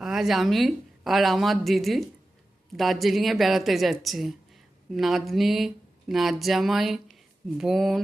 আজ আমি আর আমার দিদি দার্জিলিংয়ে বেড়াতে যাচ্ছি। নাতনি নাত জামাই বোন,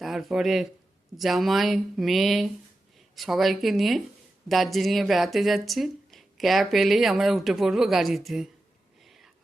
তারপরে জামাই, মেয়ে, সবাইকে নিয়ে দার্জিলিংয়ে বেড়াতে যাচ্ছি। ক্যাব এলেই আমরা উঠে পড়ব গাড়িতে।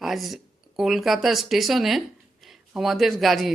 আজ কলকাতা স্টেশনে আমাদের গাড়ি।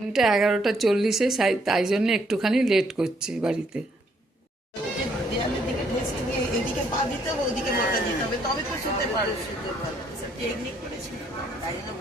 ট্রেনটা এগারোটা চল্লিশে তাই জন্য একটুখানি লেট করছি বাড়িতে। দেয়ালের দিকে ঠেস নিয়ে এদিকে পা দিতে হবে ওদিকে মাথা দিতে হবে। তবে তো শুতে পারো। টেকনিক করেছি তাই জন্য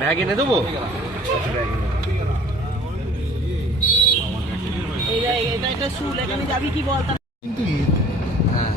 ব্যাগ এনে দেবো? এই এটা একটা শুল এখানে যাবি কি বল? হ্যাঁ।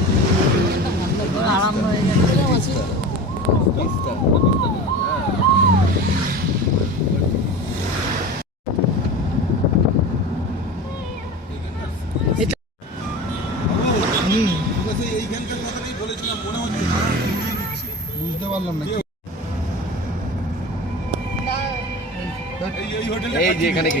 যে এখানে কি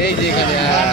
এই যে এখানে হ্যাঁ।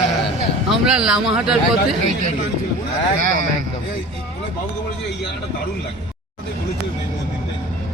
আমরা লামাহাটার পথে? একদম একদম।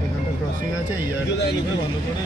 এখানটা ক্রসিং আছে এই আর ভালো করে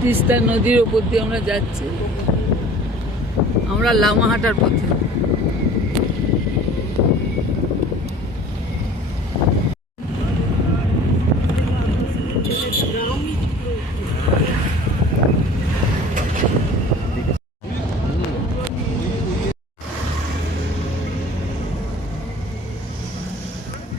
তিস্তা নদীর ওপর দিয়ে আমরা যাচ্ছি। আমরা লামাহাটার পথে।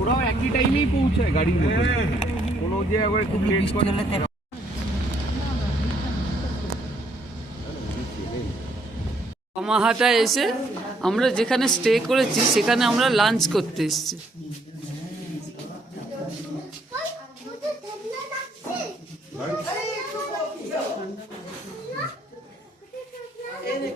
ওরাও একই টাইমেই পৌঁছায় একবার খুব লামাহাটা এসে আমরা যেখানে স্টে করেছি, সেখানে আমরা লাঞ্চ করতে এসেছি।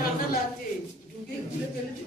ঠান্ডা লাগছে। ঢুকে খুলে ফেলেছি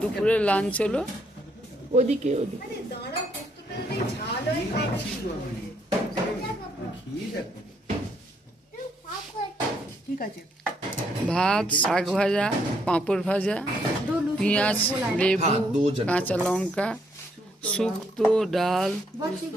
দুপুরে লাঞ্চ হলো। ওদিকে ওদিকে। ঠিক আছে? ভাত শাক ভাজা পাঁপড় ভাজা পেঁয়াজ লেবু কাঁচা লঙ্কা শুক্তো। ডাল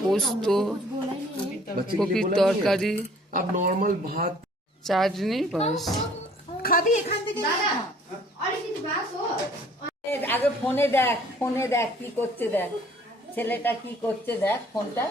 পোস্ত কপির তরকারি নর্মাল ভাত। চাটনি বাস। খাবি এখান থেকে? হ্যাঁ। আগে ফোনে দেখ ফোনে দেখ কি করছে দেখ। ছেলেটা কি করছে দেখ ফোনটা।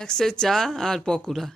একসে চা আর পকোড়া।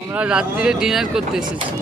আমরা রাত্রিরে ডিনার করতে এসেছি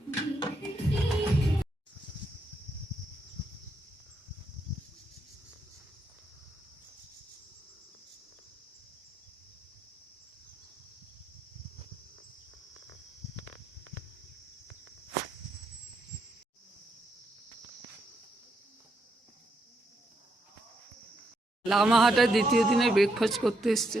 লামাহাটার দ্বিতীয় দিনে ব্রেকফাস্ট করতে এসছে।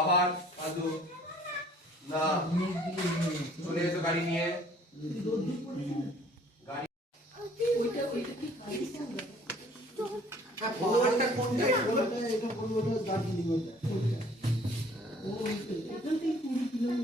আবার না চলে এসো গাড়ি নিয়ে।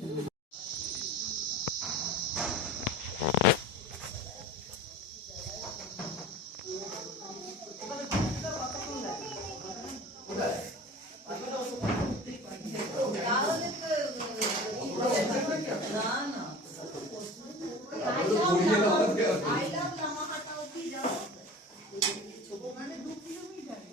আমরা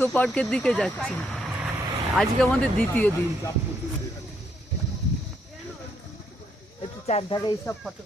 ইকো পার্কের দিকে যাচ্ছি। আজকে আমাদের দ্বিতীয় দিন। একটু চারধারে এইসব ফটো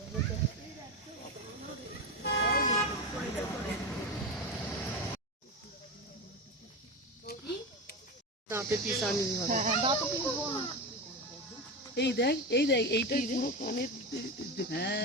এই দেখ এই দেখ এইটা পুরো কানের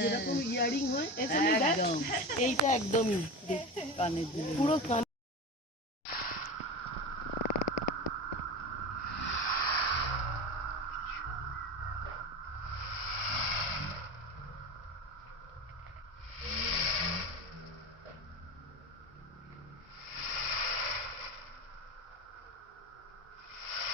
যেরকম ইয়ারিং হয় দেখ এইটা একদমই কানের পুরো কান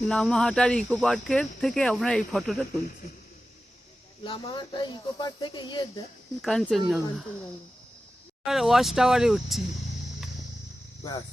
লামাহাটার ইকো পার্কের থেকে আমরা এই ফটোটা তুলছি। ইকো পার্ক থেকে ইয়ে কাঞ্চনজঙ্ঘা। আর ওয়াচ টাওয়ারে উঠছি। ব্যাস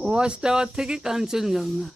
ওয়াচ টাওয়ার থেকে কাঞ্চনজঙ্ঘা।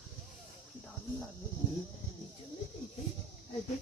এটা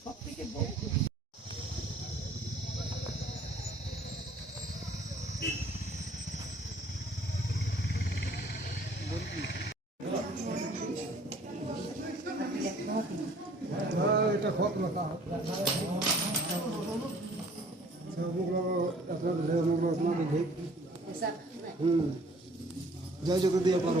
যদি আপনারা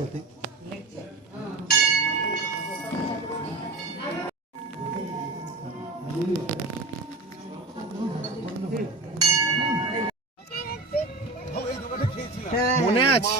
হ্যাঁ। মনে আছে?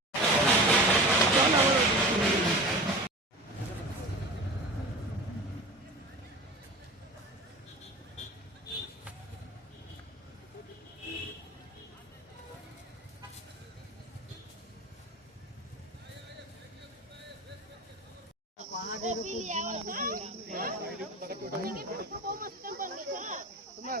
তোমার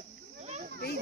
এই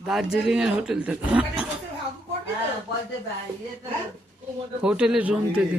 দার্জিলিংয়ের হোটেল থেকে হোটেলের রুম থেকে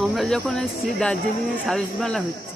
আমরা যখন এসেছি দার্জিলিং এ সার্ভিস মেলা হচ্ছে।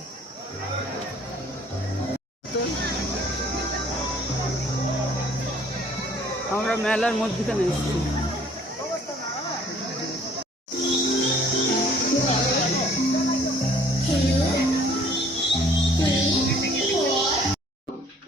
আমরা মেলার মধ্যখানে এসেছি।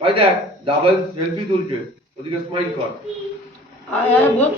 ভাই দেখ ডাবল সেলফি তুলছে। ওদিকে স্মাইল কর। আয় আয় বল।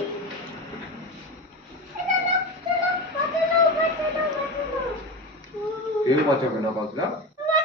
কেউ বাঁচাবে না বাঁচলা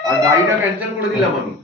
আর গাড়িটা ক্যান্সেল করে দিলাম আমি।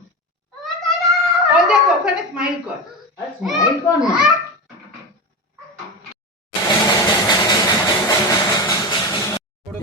ওই দেখো ওখানে স্মাইল কর। আর স্মাইল কর না।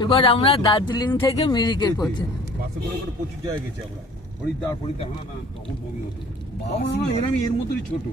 এবার আমরা দার্জিলিং থেকে মিরিকের পথে বাসে করে করে প্রচুর জায়গায় গেছি আমরা। হরিদ্বার হরিদ্বার হ্যাঁ না তখন বমি হতো। তখন হলো এরম এর মতনই ছোট।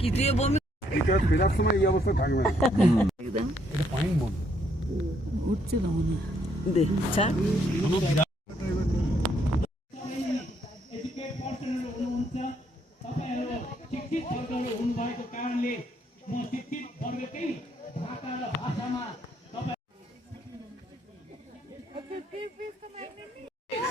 কি দিয়ে বমি? এটা ফেরার সময় এই অবস্থা থাকবে না। একদম। এটা পাইন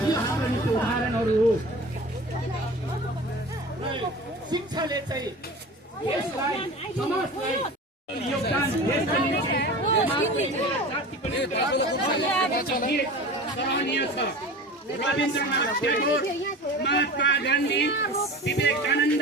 उदाहरणहरू हो शिक्षाले चाहिँ यसलाई समाजलाई योगदान सराहनीय छ रविन्द्रनाथ टेगोर महात्मा गान्धी विवेकानन्द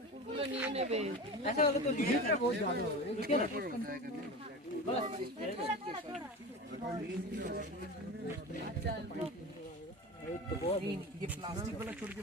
পুকুরগুলো নিয়ে নেবে আচ্ছা ওটা তো লিমিটটা বহুত ভালো হবে ঠিক আছে ये प्लास्टिक वाला छोड़ के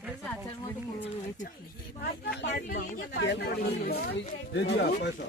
दे दिया पैसा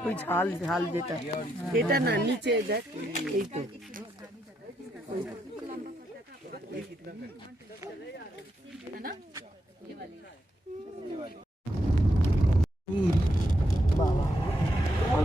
ওই ঝাল ঝাল যেটা এটা না নিচে দেখ এই তো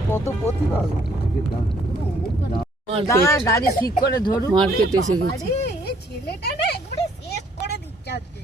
কত প্রতিভা গাড়ি ঠিক করে ধরুন মার্কেট এসে গেছে। ছেলেটা না একবারে শেষ করে দিচ্ছে আজকে।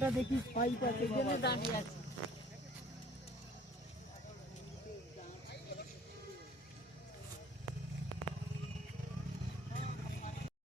তো দেখি পাইপ আছে দাঁড়িয়ে আছে।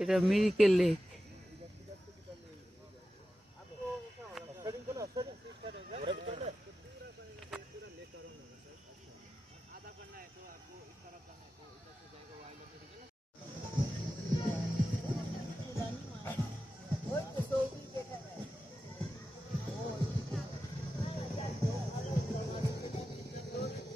এটা মিরিকেল লেক।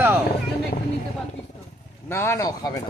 দাও। না না, খাবে না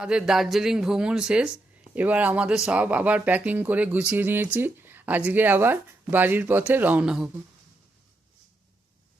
আমাদের দার্জিলিং ভ্রমণ শেষ। এবার আমাদের সব আবার প্যাকিং করে গুছিয়ে নিয়েছি। আজকে আবার বাড়ির পথে রওনা হব।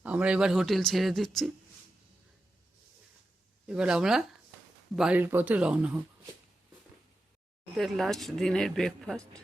আমরা এবার হোটেল ছেড়ে দিচ্ছি। এবার আমরা বাড়ির পথে রওনা হব আমাদের লাস্ট দিনের ব্রেকফাস্ট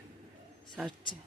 সারছে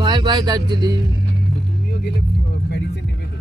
বাই বাই দার্জিলিং তুমিও গেলে প্যারিসে নেবে তো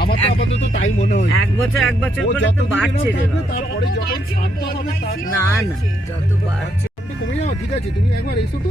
আমার তো আপাতত তাই মনে হয় এক বছর এক বছর ও করে তো বাড়ছে। তারপরে যখন শান্ত হবে তার না না যত বাড়ছে কমে যাও ঠিক আছে তুমি একবার এসো তো।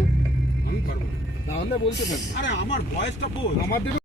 আমি পারব না। তাহলে বলতে পারব। আরে আমার বয়সটা বল আমার দেখো